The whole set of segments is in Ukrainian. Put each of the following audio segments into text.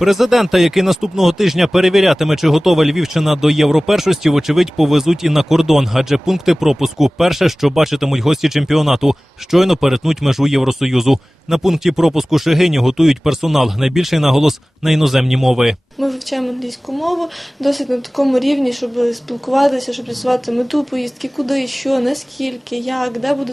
Президента, який наступного тижня перевірятиме, чи готова Львівщина до європершості, вочевидь, повезуть і на кордон, адже пункти пропуску перше, що бачитимуть гості чемпіонату, щойно перетнуть межу Євросоюзу. На пункті пропуску Шегині готують персонал. Найбільший наголос на іноземні мови. Ми вивчаємо англійську мову досить на такому рівні, щоб спілкуватися, щоб з'ясувати мету поїздки, куди, що, наскільки, як, де буде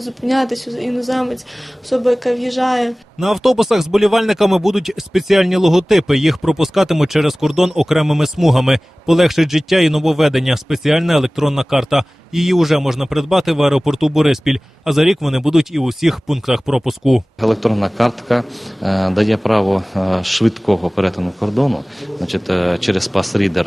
зупинятися іноземець, особа, яка в'їжджає. На автобусах з болівальниками будуть спеціальні логотипи. Їх пропускатимуть через кордон окремими смугами. Полегшить життя і нововведення. Спеціальна електронна карта. Її вже можна придбати в аеропорту Бориспіль. А за рік вони будуть і у всіх пунктах пропуску. Електронна картка е, дає право е, швидкого перетину кордону, значить, е, через пас-рідер,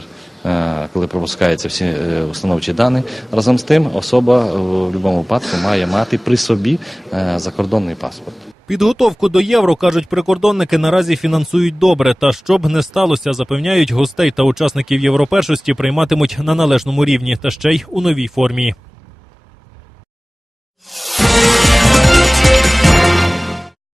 коли пропускаються всі установчі дані. Разом з тим, особа в будь-якому випадку має мати при собі закордонний паспорт. Підготовку до євро кажуть прикордонники наразі фінансують добре. Та щоб не сталося, запевняють гостей та учасників європершості прийматимуть на належному рівні та ще й у новій формі.